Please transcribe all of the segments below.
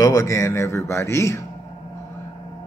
Hello again, everybody.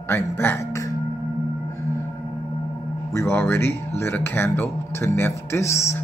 I'm back. We've already lit a candle to Nephthys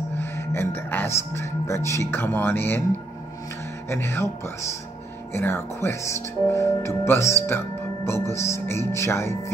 and asked that she come on in and help us in our quest to bust up bogus HIV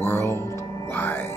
worldwide.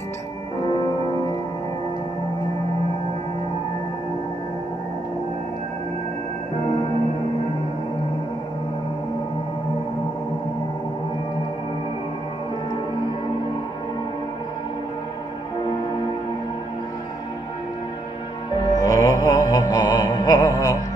Oh.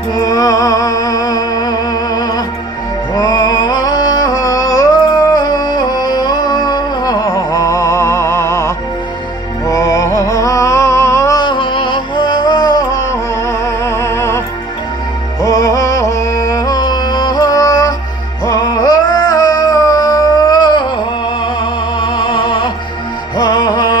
Bust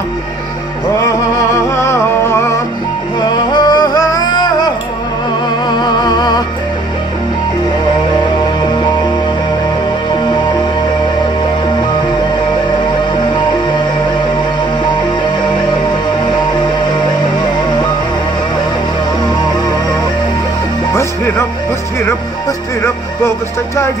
it up, bust it up, bust it up, bogus HIV.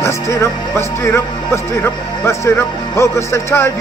Bust it up, bust it up, bust it up, bust it up, bogus HIV.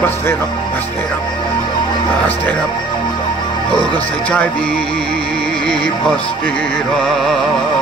Bust it up, bust it up, bust it up, bogus HIV. Bust it up.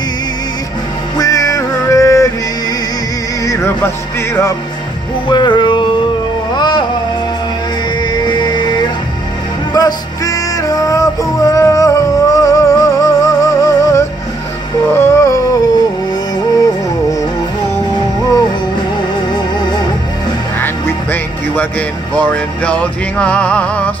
You again for indulging us.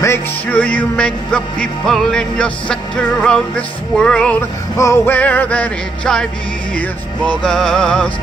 Make sure you make the people in your sector of this world aware that HIV is bogus.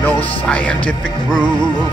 No scientific proof,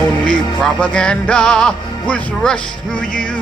only propaganda was rushed to you.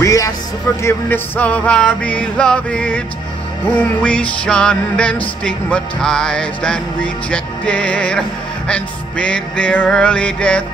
We ask the forgiveness of our beloved, whom we shunned and stigmatized and rejected and spared their early death.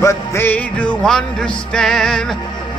But they do understand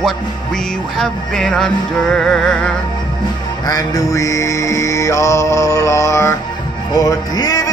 what we have been under, and we all are forgiven.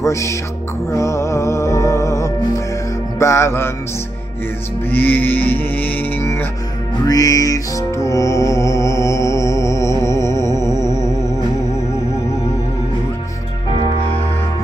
Sacral chakra. Balance is being restored.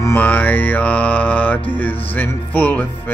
Maat is in full effect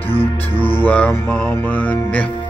due to our mama Nephthys.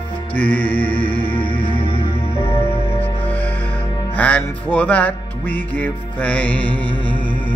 And for that we give thanks.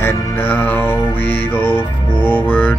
And now we go forward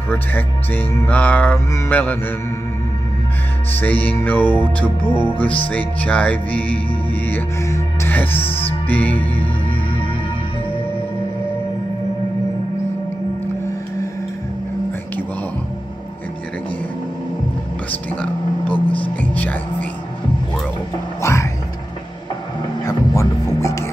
protecting our melanin, saying no to bogus HIV testing.